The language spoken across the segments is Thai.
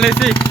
เ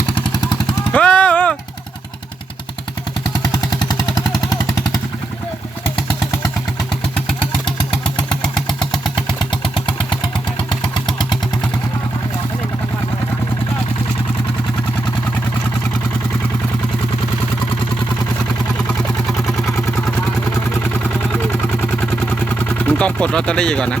ต้องปลดลอตเตอรี่ก่อนนะ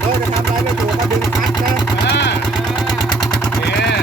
เออจะทำอะไรไม่ถูกก็ดึงคัดนะ อ่าเนี่ย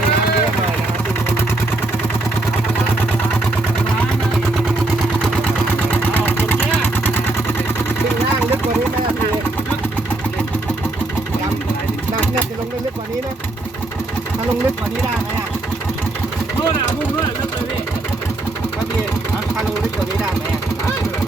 น้ำเยอะหน่อยนะครับ เอาคนเนี้ย ดึงล่างลึกกว่านี้ไหมครับพี่ดำน้ำเนี่ยจะลงได้ลึกกว่านี้นะถ้าลงลึกกว่านี้ได้ไหมอะ นู่นอะมุมนู่นอะลึกเลยพี่ ครับพี่ถ้าลงลึกกว่านี้ได้ไหมอะได้เหรอ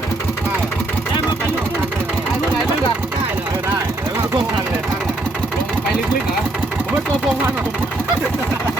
ได้มาไปลูก ได้เลยได้เลยได้เลยได้เหรอ เออได้แล้วก็พวกพันเลย ตั้งอะ ล งไปลึกเหรอผมไม่กลัวพวกพันหรอกผม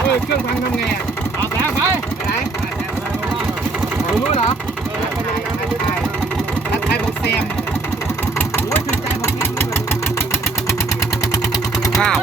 เฮ้ยเครื่องพังทำไงอะเอาแสงไปไหนรู้เหรอเออไปลงน้ำลึกไปถ้าใครบอกแซมโอ้ยถึงใจบอกแซมเลย อ้าว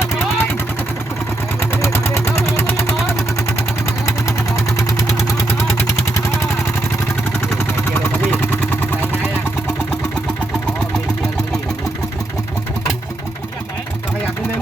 เกียร์ลงมาดิใส่ไงอะอ๋อมีเกียร์ลงมาดิก็ขยับนิดนึง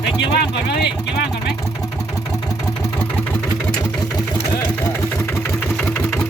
ไปเกียร์ว่างก่อนไหมพี่เกียร์ว่างก่อนไหมเออ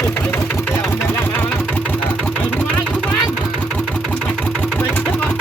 แล้วแล้วแล้วแล้วเออทุกวันทุกวันไปเชื่อก่อน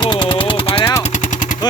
โอ้โห ไปแล้ว เ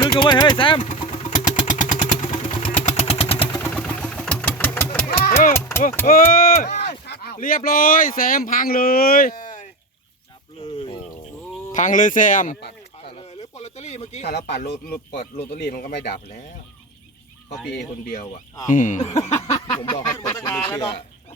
ฮ้ยเฮ้ยเฮ้ยน้ำลึกนะเว้ยเฮ้ยแซมเออเออเออเรียบร้อย แซมพังเลย พังเลยแซมหรือปลดลอตเตอรี่เมื่อกี้ ถ้าเราปัดโลโลปลดโรตารี่มันก็ไม่ดับแล้วเพราะปีคนเดียวอะ อืมผมบอกให้ปลดผมไม่เชื่อ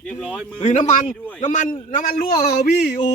เรียบร้อยมือเฮ้ยน้ำมันด้วยน้ำมัน น้ำมันรั่วเหรอพี่ โอ้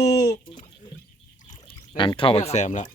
งานเข้าบักแซมแล้ว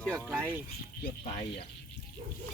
เชือกไกลเชือกไกลอะ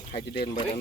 ใครจะเดินไปนั้น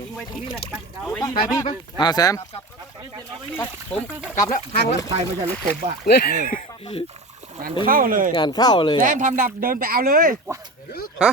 เอาไว้ไปพี่ไปอ้าวแซม ผมกลับแล้วพังแล้วใครไม่ใช่รถผมอะงานเข้าเลยงานเข้าเลยแซมทำดับเดินไปเอาเลยฮะ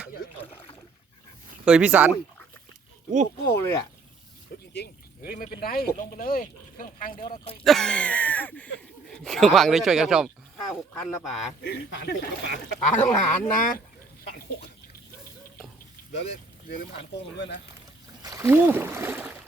เฮ้ยพี่สันโอ้โก้เลยอะจริงๆเฮ้ยไม่เป็นไรลงไปเลย เครื่องพังเดี๋ยวเราค่อยเครื่องพังได้ช่วยกันชมห้าหกคันนะป๋าหารหกกระป๋าป๋าต้องหารนะหารหกเดี๋ยวเดี๋ยวลืมหารโค้งผมด้วยนะ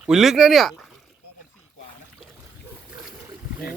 อุ้ยลึกนะเนี่ยโค้งผมสี่กว่านะ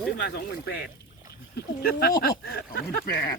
ซื้อมาสองหมื่นแปดโอ้สองหมื่นแปด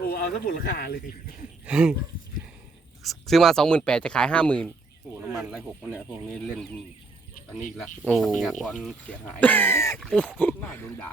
โอ้เอาสมุนราคาเลยซื้อมาสองหมื่นแปดจะขายห้าหมื่นโอ้น้ำมันไรหกเนี่ยพวกนี้เล่นอันนี้อีกละโอ้ทรัพยากรเสียหายน่าโดนด่า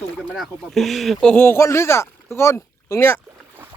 ตุ้งจะไม่น่าคบมาพวกโอ้โหโคตรลึกอะ ทุกคนตรงเนี้ย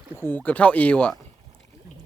โอ้โหเกือบเท่าเอวอะ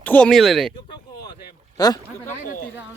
ท่วมนี่เลยเนี่ยยกเท่าคอแซมฮะยกเท่าค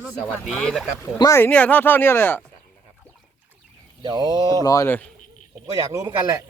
อสวัสดีนะครับผมไม่เนี่ยเท่าเท่าเนี้ยเลยอะเดี๋ยวเรียบร้อยเลย ผมก็อยากรู้เหมือนกันแหละ